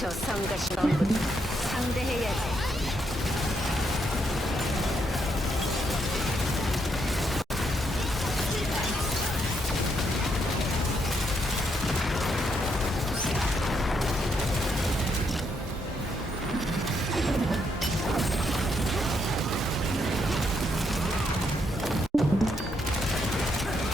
저 성가시 범부 상대해야지.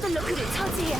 서둘러 그를 저지해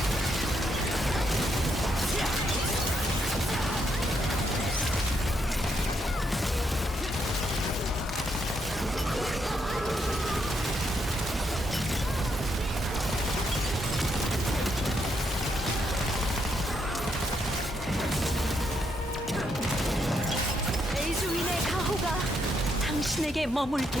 당신에게 머물게.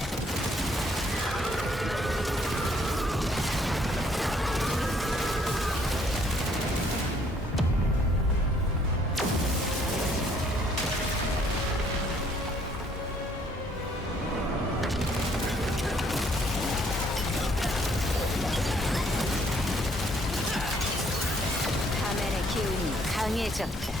카멜의 기운이 강해졌다.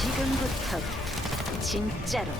지금부터 진짜로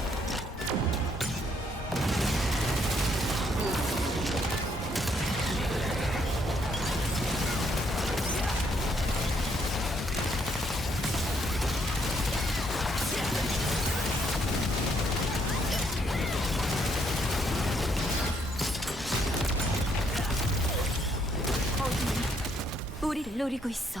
우리를 노리고 있어.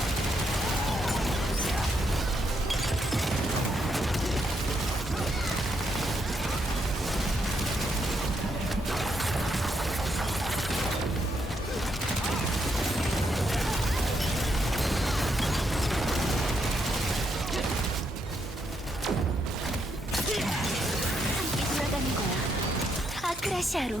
함께 돌아가는 거야. 아크라시아로.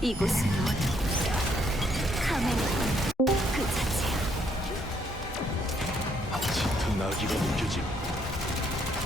이곳은 카메라. 나기가 느껴짐.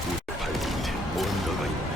우리 발 밑에 뭔가가 있네.